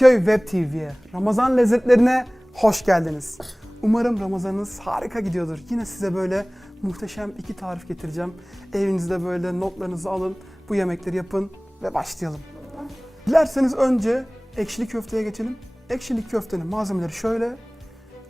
Çekmeköy Web TV'ye, Ramazan lezzetlerine hoş geldiniz. Umarım Ramazanınız harika gidiyordur. Yine size böyle muhteşem iki tarif getireceğim. Evinizde böyle notlarınızı alın, bu yemekleri yapın ve başlayalım. Dilerseniz önce ekşili köfteye geçelim. Ekşili köftenin malzemeleri şöyle.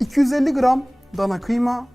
250 gram dana kıyma,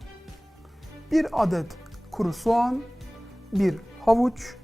1 adet kuru soğan, 1 havuç,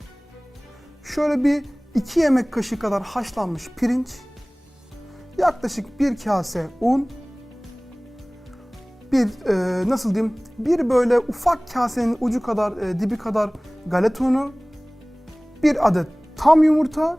şöyle bir 2 yemek kaşığı kadar haşlanmış pirinç, yaklaşık bir kase un, bir e, nasıl diyeyim bir böyle ufak kasenin ucu kadar e, dibi kadar galeta unu, bir adet tam yumurta,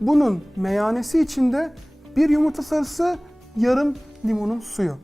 bunun meyanesi içinde bir yumurta sarısı, yarım limonun suyu.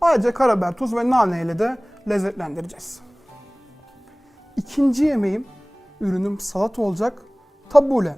Ayrıca karabiber, tuz ve nane ile de lezzetlendireceğiz. İkinci yemeğim, ürünüm salata olacak. Tabule.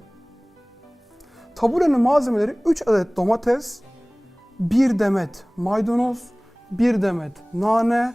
Taburenin malzemeleri 3 adet domates, 1 demet maydanoz, 1 demet nane,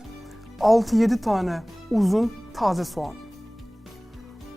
6-7 tane uzun taze soğan.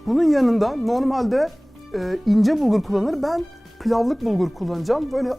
Bunun yanında normalde e, ince bulgur kullanılır. Ben pilavlık bulgur kullanacağım. Böyle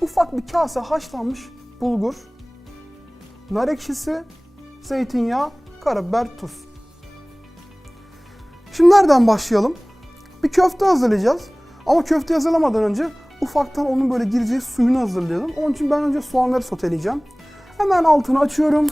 ufak bir kase haşlanmış bulgur, nar ekşisi, zeytinyağı, karabiber, tuz. Şimdi nereden başlayalım? Bir köfte hazırlayacağız. Ama köfte hazırlamadan önce ufaktan onun böyle gireceği suyunu hazırlayalım. Onun için ben önce soğanları soteleyeceğim. Hemen altını açıyorum.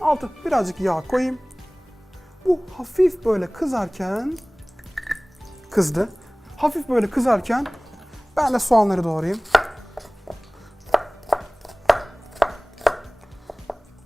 Altı birazcık yağ koyayım. Bu hafif böyle kızarken kızdı. Hafif böyle kızarken ben de soğanları doğrayayım.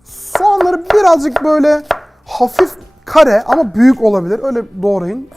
Soğanları birazcık böyle hafif kare ama büyük olabilir. Öyle doğrayın.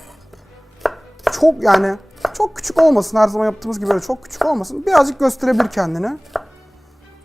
Çok yani çok küçük olmasın her zaman yaptığımız gibi öyle çok küçük olmasın. Birazcık gösterebilir kendini.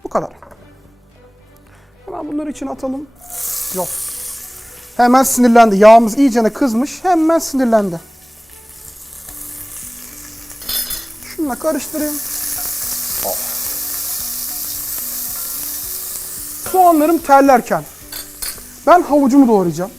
Bu kadar. Hemen bunları içine atalım. Yok. Hemen sinirlendi. Yağımız iyicene kızmış. Hemen sinirlendi. Şununla karıştırayım. Oh. Soğanlarım terlerken ben havucumu doğrayacağım.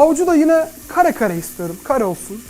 Havucu da yine kare kare istiyorum. Kare olsun.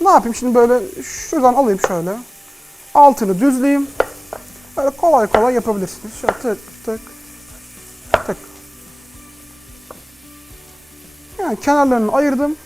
Ne yapayım şimdi böyle şuradan alayım şöyle. Altını düzleyeyim. Böyle kolay kolay yapabilirsiniz. Şöyle tık tık tık. Yani kenarlarını ayırdım.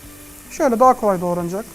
Şöyle daha kolay doğranacak.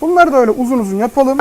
Bunları da öyle uzun uzun yapalım.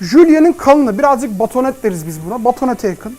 Julien'in kalını, birazcık batonet deriz biz buna. Batonete yakın.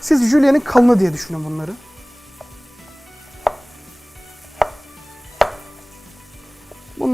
Siz Julien'in kalını diye düşünün bunları.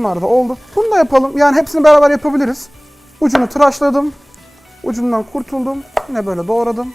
Da oldu. Bunu da yapalım. Yani hepsini beraber yapabiliriz. Ucunu tıraşladım. Ucundan kurtuldum. Yine böyle doğradım.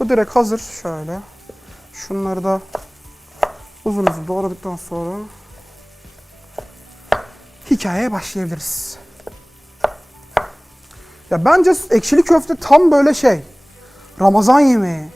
Bu direkt hazır. Şöyle. Şunları da uzun uzun doğradıktan sonra hikayeye başlayabiliriz. Ya bence ekşili köfte tam böyle şey. Ramazan yemeği.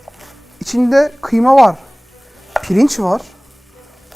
İçinde kıyma var. Pirinç var.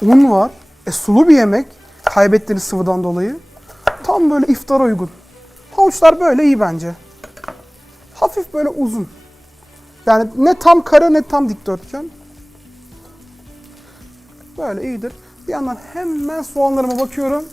Un var. E sulu bir yemek. Kaybettiğiniz sıvıdan dolayı. Tam böyle iftara uygun. Havuçlar böyle iyi bence. Hafif böyle uzun. Yani ne tam kare ne tam dikdörtgen. Böyle iyidir. Bir yandan hemen soğanlarıma bakıyorum.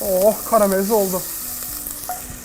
Oh karamelize oldu.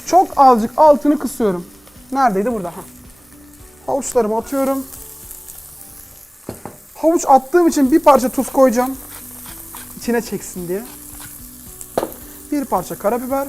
Çok azıcık altını kısıyorum. Neredeydi burada? Ha. Havuçlarımı atıyorum. Havuç attığım için bir parça tuz koyacağım. İçine çeksin diye. Bir parça karabiber.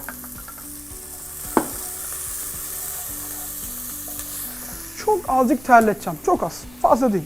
Çok azıcık terleteceğim. Çok az. Fazla değil.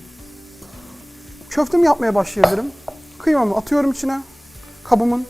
Köftemi yapmaya başlayabilirim. Kıymamı atıyorum içine. Kabımın.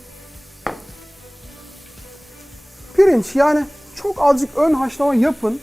Pirinç yani çok azıcık ön haşlama yapın.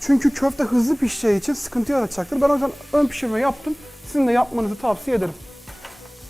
Çünkü köfte hızlı pişeceği için sıkıntı yaratacaktır. Ben o yüzden ön pişirme yaptım. Sizin de yapmanızı tavsiye ederim.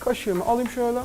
Kaşığımı alayım şöyle.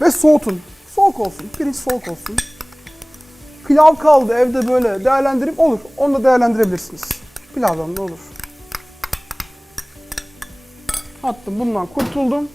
Ve soğutun. Soğuk olsun. Pirinç soğuk olsun. Pilav kaldı evde böyle değerlendirip olur. Onu da değerlendirebilirsiniz. Pilavdan da olur. Attım bundan kurtuldum.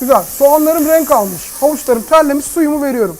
Güzel. Soğanlarım renk almış. Havuçlarım terlemiş. Suyumu veriyorum.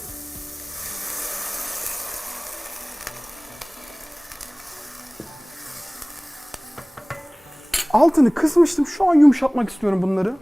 Altını kısmıştım. Şu an yumuşatmak istiyorum bunları.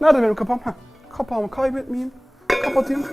Nerede benim kapağım? Heh. Kapağımı kaybetmeyeyim. Kapatayım.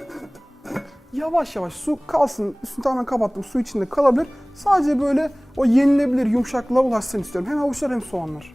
Yavaş yavaş su kalsın. Üstünü tamamen kapattım. Su içinde kalabilir. Sadece böyle o yenilebilir yumuşaklığa ulaşsın istiyorum. Hem havuçlar hem soğanlar.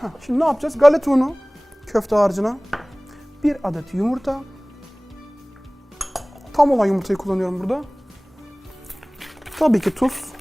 Heh, şimdi ne yapacağız? Galeta unu köfte harcına. Bir adet yumurta. Tam olan yumurtayı kullanıyorum burada. Tabii ki tuz.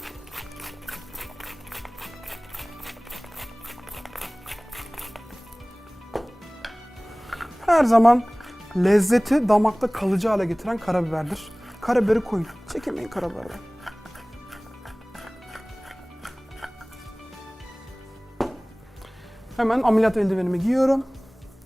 Her zaman lezzeti damakta kalıcı hale getiren karabiberdir. Karabiberi koyun. Çekinmeyin karabiberden. Hemen ameliyat eldivenimi giyiyorum.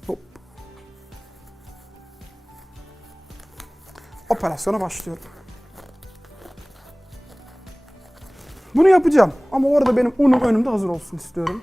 Hop. Operasyona başlıyorum. Bunu yapacağım ama orada benim unum önümde hazır olsun istiyorum.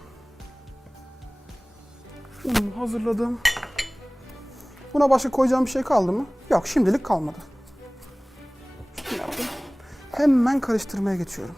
Unumu hazırladım. Buna başka koyacağım bir şey kaldı mı? Yok şimdilik kalmadı. Hemen karıştırmaya geçiyorum.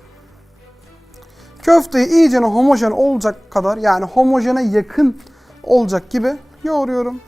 Köfteyi iyice homojen olacak kadar yani homojene yakın olacak gibi yoğuruyorum.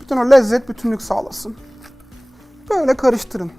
Bütün o lezzet bütünlük sağlasın. Böyle karıştırın.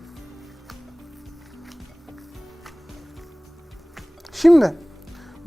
Şimdi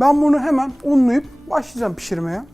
ben bunu hemen unlayıp başlayacağım pişirmeye.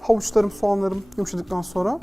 Havuçlarım, soğanlarım yumuşadıktan sonra.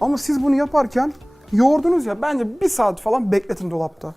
Ama siz bunu yaparken yoğurdunuz ya bence bir saat falan bekletin dolapta.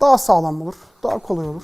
Daha sağlam olur, daha kolay olur.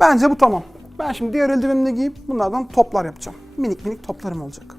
Bence bu tamam. Ben şimdi diğer eldivenini giyip bunlardan toplar yapacağım. Minik minik toplarım olacak.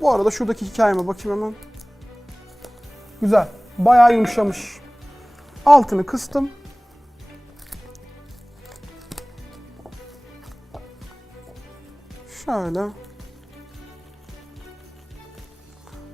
Bu arada şuradaki hikayeme bakayım hemen. Güzel. Bayağı yumuşamış. Altını kıstım. Şöyle.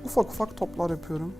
Ufak ufak toplar yapıyorum.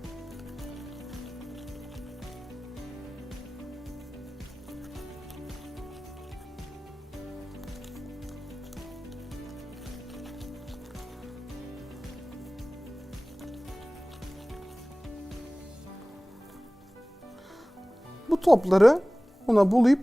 Topları buna bulayıp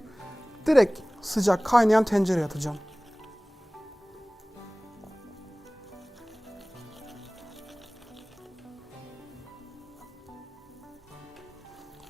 direkt sıcak kaynayan tencereye atacağım.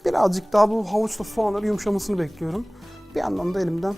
Birazcık daha bu havuçla soğanları yumuşamasını bekliyorum. Bir yandan da elimden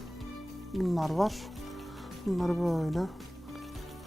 bunlar var. Bunları böyle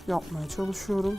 yapmaya çalışıyorum.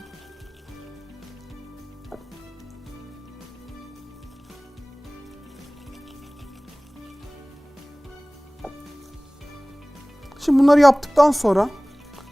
Şimdi bunları yaptıktan sonra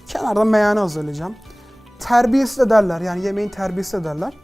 kenardan meyane hazırlayacağım. Terbiyesi de derler yani yemeğin terbiyesi de derler.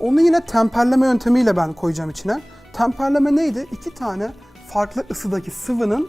Onu yine temperleme yöntemiyle ben koyacağım içine. Temperleme neydi? İki tane farklı ısıdaki sıvının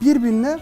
birbirine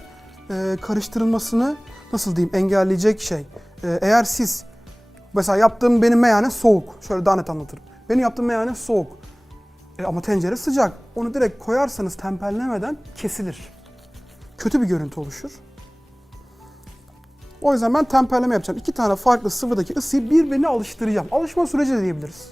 e, karıştırılmasını nasıl diyeyim engelleyecek şey. E, eğer siz mesela yaptığım benim meyane soğuk. Şöyle daha net anlatırım. Benim yaptığım meyane soğuk. E, ama tencere sıcak. Onu direkt koyarsanız temperlemeden kesilir. Kötü bir görüntü oluşur. O yüzden ben temperleme yapacağım. İki tane farklı sıvıdaki ısıyı birbirine alıştıracağım. Alışma süreci de diyebiliriz.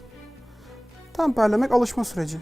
Temperlemek alışma süreci.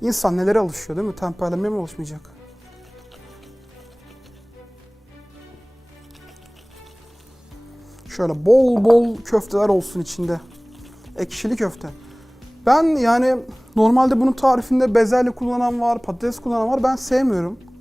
İnsan nelere alışıyor değil mi? Temperlemeye mi alışmayacak? Şöyle bol bol köfteler olsun içinde. Ekşili köfte. Ben yani normalde bunun tarifinde bezelye kullanan var, patates kullanan var. Ben sevmiyorum.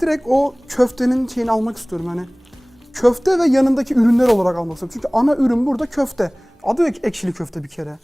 Direkt o köftenin şeyini almak istiyorum hani. Köfte ve yanındaki ürünler olarak almak istiyorum. Çünkü ana ürün burada köfte. Adı ek- ekşili köfte bir kere.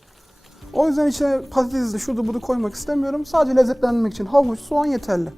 O yüzden içine patates de şurada burada koymak istemiyorum. Sadece lezzetlenmek için havuç, soğan yeterli.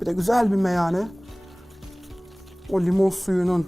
Bir de güzel bir meyane. O limon suyunun,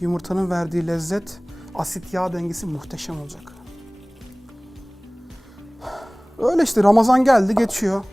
yumurtanın verdiği lezzet, asit yağ dengesi muhteşem olacak. Öyle işte Ramazan geldi geçiyor.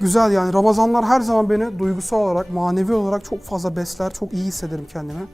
Güzel yani Ramazanlar her zaman beni duygusal olarak, manevi olarak çok fazla besler, çok iyi hissederim kendimi.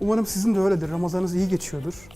Umarım sizin de öyledir. Ramazanınız iyi geçiyordur.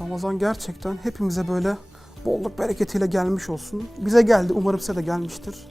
Ramazan gerçekten hepimize böyle bolluk bereketiyle gelmiş olsun. Bize geldi. Umarım size de gelmiştir.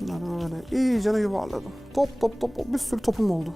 Bunları böyle iyice yuvarladım. Top top top bir sürü topum oldu.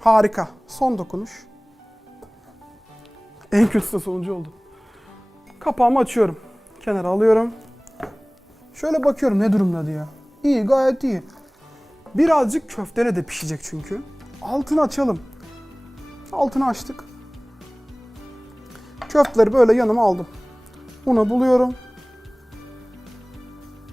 Harika. Son dokunuş. En kötüsü de sonuncu oldu. Kapağımı açıyorum. Kenara alıyorum. Şöyle bakıyorum ne durumda diye. İyi gayet iyi. Birazcık köftene de pişecek çünkü. Altını açalım. Altını açtık. Köfteleri böyle yanıma aldım. Unu buluyorum.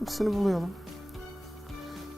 Hepsini buluyorum.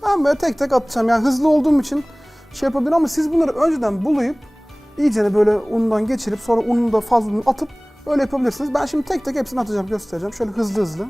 Ben böyle tek tek atacağım. Yani hızlı olduğum için şey yapabilirim ama siz bunları önceden bulayıp iyicene böyle undan geçirip sonra ununu da fazla atıp öyle yapabilirsiniz. Ben şimdi tek tek hepsini atacağım, göstereceğim. Şöyle hızlı hızlı.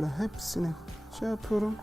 Böyle hepsini şey yapıyorum.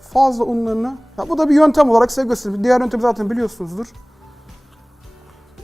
Fazla unlarını, ya bu da bir yöntem olarak size göstereyim. Diğer yöntemi zaten biliyorsunuzdur.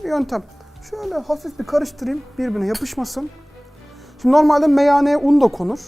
Bir yöntem. Şöyle hafif bir karıştırayım birbirine yapışmasın. Şimdi normalde meyaneye un da konur.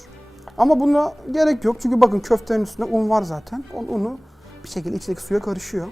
Ama buna gerek yok. Çünkü bakın köftenin üstünde un var zaten. O unu bir şekilde içindeki suya karışıyor.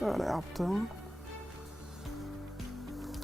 Böyle yaptım.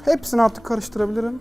Hepsini artık karıştırabilirim.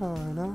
Böyle.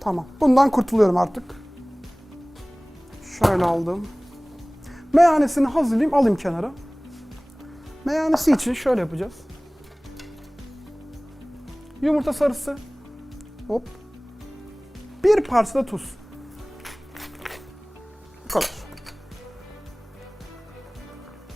Tamam. Bundan kurtuluyorum artık. Şöyle aldım. Meyanesini hazırlayayım, alayım kenara. Meyanesi için şöyle yapacağız. Yumurta sarısı. Hop. Bir parça da tuz.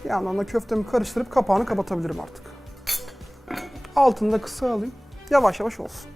Bir yandan da köftemi karıştırıp kapağını kapatabilirim artık. Altını da kısa alayım. Yavaş yavaş olsun.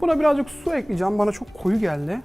Buna birazcık su ekleyeceğim. Bana çok koyu geldi.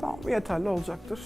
Tamam yeterli olacaktır.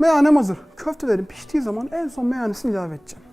Meyanem hazır. Köftelerin piştiği zaman en son meyanesini ilave edeceğim.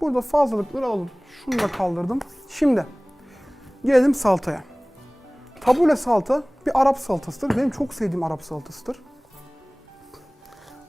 Burada fazlalıkları alalım. Şunu da kaldırdım. Şimdi gelelim salataya. Tabule salata bir Arap salatasıdır. Benim çok sevdiğim Arap salatasıdır.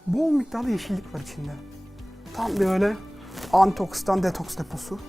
Bol miktarda yeşillik var içinde. Tam böyle antioksidan detoks deposu.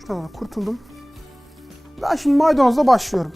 Şuradan da kurtuldum. Ben şimdi maydanozla başlıyorum.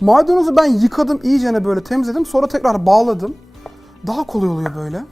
Maydanozu ben yıkadım, iyicene böyle temizledim. Sonra tekrar bağladım. Daha kolay oluyor böyle.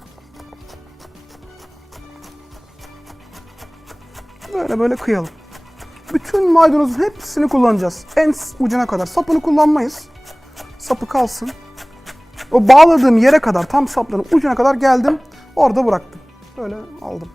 Böyle böyle kıyalım. Bütün maydanozun hepsini kullanacağız. En ucuna kadar. Sapını kullanmayız. Sapı kalsın. O bağladığım yere kadar, tam sapların ucuna kadar geldim. Orada bıraktım. Böyle aldım.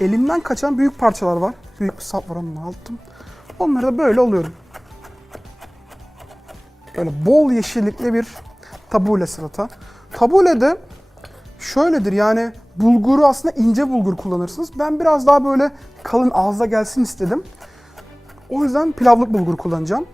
Elimden kaçan büyük parçalar var. Büyük bir sap var onu aldım. Onları da böyle alıyorum. Böyle bol yeşillikli bir tabule salata. Tabule de şöyledir yani bulguru aslında ince bulgur kullanırsınız. Ben biraz daha böyle kalın ağızda gelsin istedim. O yüzden pilavlık bulgur kullanacağım.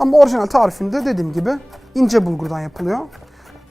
Ama orijinal tarifinde dediğim gibi ince bulgurdan yapılıyor.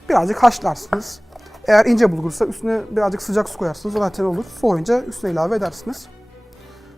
Birazcık haşlarsınız. Eğer ince bulgursa üstüne birazcık sıcak su koyarsınız. Zaten olur. Soğuyunca üstüne ilave edersiniz.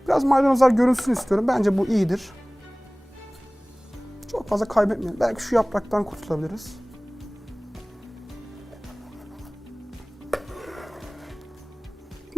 Biraz maydanozlar görünsün istiyorum. Bence bu iyidir. Çok fazla kaybetmeyelim. Belki şu yapraktan kurtulabiliriz.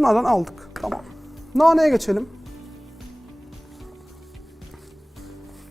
Bunlardan aldık. Tamam. Naneye geçelim.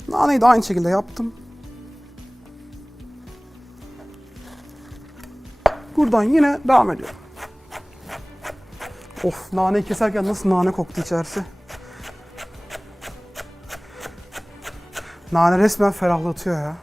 Naneyi de aynı şekilde yaptım. Buradan yine devam ediyorum. Of naneyi keserken nasıl nane koktu içerisi. Nane resmen ferahlatıyor ya.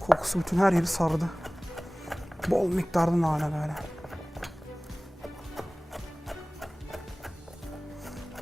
Kokusu bütün her yeri sardı. Bol miktarda nane böyle.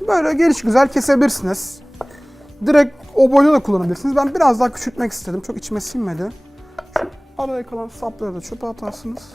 Böyle geliş güzel kesebilirsiniz. Direkt o boyda da kullanabilirsiniz. Ben biraz daha küçültmek istedim. Çok içime sinmedi. Şu araya kalan sapları da çöpe atarsınız.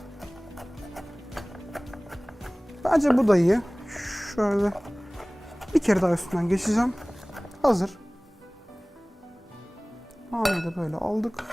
Bence bu da iyi. Şöyle bir kere daha üstünden geçeceğim. Hazır. Naneyi de böyle aldık.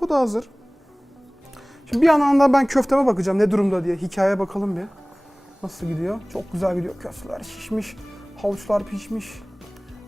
Bu da hazır. Bir yandan da ben köfteme bakacağım ne durumda diye. Hikayeye bakalım bir. Nasıl gidiyor? Çok güzel gidiyor. Köfteler şişmiş, havuçlar pişmiş.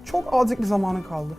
Çok azıcık bir zamanı kaldı.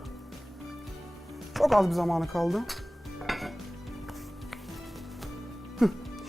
Çok az bir zamanı kaldı.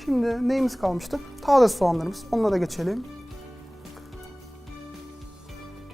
Şimdi neyimiz kalmıştı? Taze soğanlarımız. Onlara geçelim.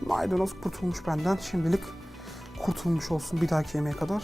Maydanoz kurtulmuş benden. Şimdilik kurtulmuş olsun bir dahaki yemeğe kadar.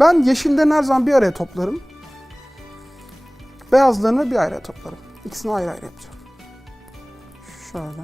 Ben yeşilden her zaman bir araya toplarım. Beyazlarını bir araya toplarım. İkisini ayrı ayrı yapacağım. Şöyle.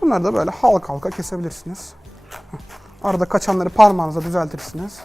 Bunları da böyle halka halka kesebilirsiniz. Arada kaçanları parmağınıza düzeltirsiniz.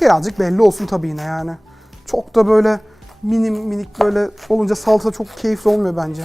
Birazcık belli olsun tabii yine yani. Çok da böyle minim minik böyle olunca salata çok keyifli olmuyor bence.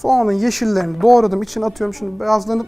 Soğanın yeşillerini doğradım. içine atıyorum şimdi beyazlarını.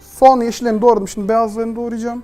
Soğanın yeşillerini doğradım. Şimdi beyazlarını doğrayacağım.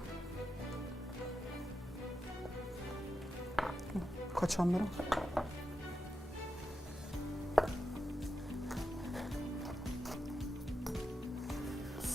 Kaçanları.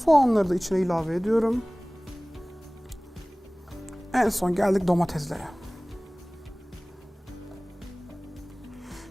Soğanları da içine ilave ediyorum. En son geldik domateslere.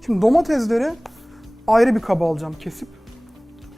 Şimdi domatesleri ayrı bir kaba alacağım kesip.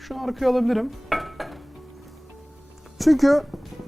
Şunu arkaya alabilirim. Çünkü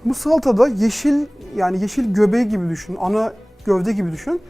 bu salatada yeşil yani yeşil göbeği gibi düşün, ana gövde gibi düşün.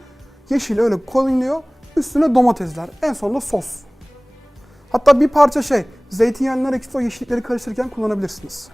Yeşil öyle koyuluyor, üstüne domatesler, en sonunda sos. Hatta bir parça şey, zeytinyağlılar ekşisi o yeşillikleri karıştırırken kullanabilirsiniz.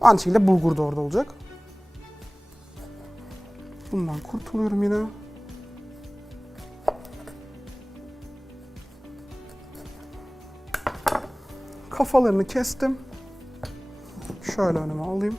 Aynı şekilde bulgur da orada olacak. Bundan kurtuluyorum yine. Kafalarını kestim. Şöyle önüme alayım.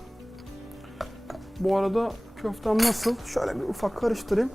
Bu arada köftem nasıl? Şöyle bir ufak karıştırayım.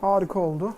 Harika oldu.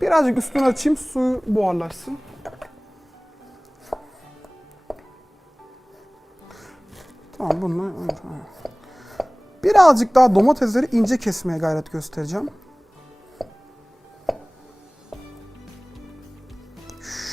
Birazcık üstüne açayım suyu buharlaşsın. Tamam bununla... Birazcık daha domatesleri ince kesmeye gayret göstereceğim.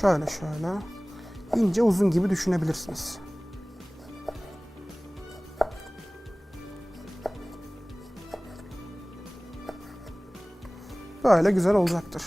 Şöyle şöyle. İnce uzun gibi düşünebilirsiniz. Böyle güzel olacaktır.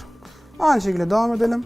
Aynı şekilde devam edelim.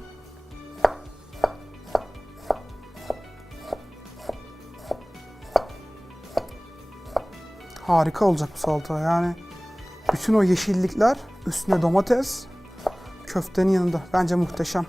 Harika olacak bu salata yani. Bütün o yeşillikler üstüne domates köftenin yanında. Bence muhteşem.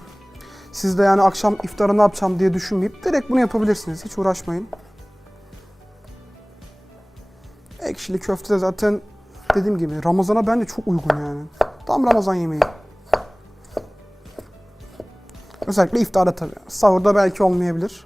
Siz de yani akşam iftara ne yapacağım diye düşünmeyip direkt bunu yapabilirsiniz. Hiç uğraşmayın. Ekşili köfte de zaten dediğim gibi Ramazan'a bence çok uygun yani. Tam Ramazan yemeği. Özellikle iftarda tabii. Sahurda belki olmayabilir.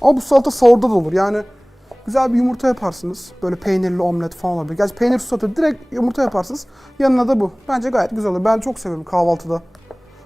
Ama bu salata sahurda da olur. Yani güzel bir yumurta yaparsınız. Böyle peynirli omlet falan olabilir. Gerçi peynir sote direkt yumurta yaparsınız. Yanına da bu. Bence gayet güzel olur. Ben çok seviyorum kahvaltıda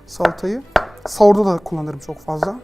salatayı. Sahurda da kullanırım çok fazla.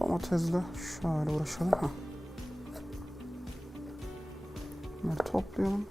Domatesle şöyle uğraşalım. Heh. Bunları toplayalım.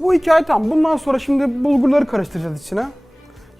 Bu hikaye tam. Bundan sonra şimdi bulgurları karıştıracağız içine.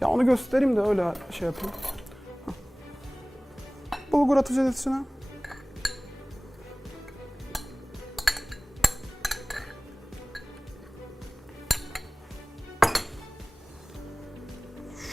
Ya onu göstereyim de öyle şey yapayım. Bulgur atacağız içine.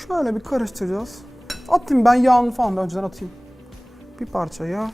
Şöyle bir karıştıracağız. Atayım ben yağını falan da önceden atayım. Bir parça yağ.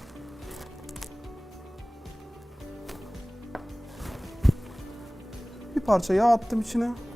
Bir parça yağ attım içine.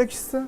Ekşisi.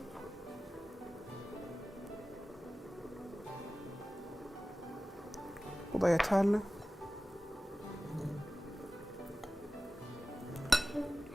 Bu da yeterli.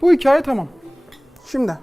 Bu hikaye tamam. Şimdi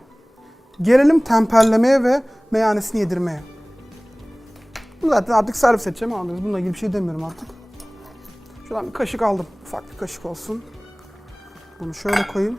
gelelim temperlemeye ve meyanesini yedirmeye. Bu zaten artık servis edeceğim ama bununla ilgili bir şey demiyorum artık. Şuradan bir kaşık aldım. Ufak bir kaşık olsun. Bunu şöyle koyayım.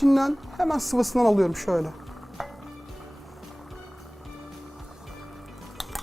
İçinden hemen sıvısından alıyorum şöyle.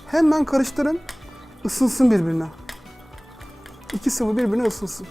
Hemen karıştırın. Isınsın birbirine. İki sıvı birbirine ısınsın.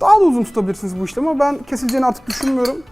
Daha da uzun tutabilirsiniz bu işlemi ama ben kesileceğini artık düşünmüyorum.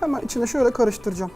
Hemen içine şöyle karıştıracağım.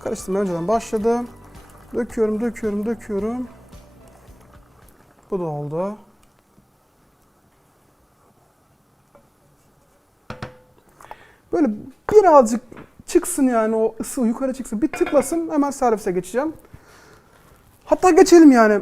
Karıştırmaya önceden başladım. Döküyorum, döküyorum, döküyorum. Bu da oldu. Böyle birazcık çıksın yani o ısı yukarı çıksın. Bir tıklasın hemen servise geçeceğim. Hatta geçelim yani.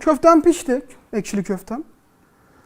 Köftem pişti. Ekşili köftem.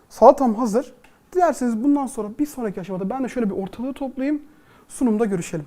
Salatam hazır. Dilerseniz bundan sonra bir sonraki aşamada ben de şöyle bir ortalığı toplayayım. Sunumda görüşelim.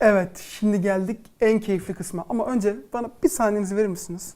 Evet, şimdi geldik en keyifli kısma. Ama önce bana bir saniyenizi verir misiniz?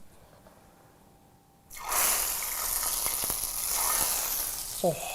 Oh.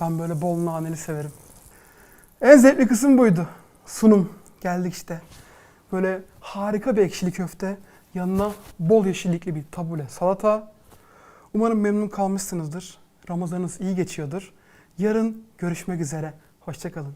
Ben böyle bol naneli severim. En zevkli kısım buydu. Sunum. Geldik işte. Böyle harika bir ekşili köfte. Yanına bol yeşillikli bir tabule salata. Umarım memnun kalmışsınızdır. Ramazanınız iyi geçiyordur. Yarın görüşmek üzere. Hoşçakalın.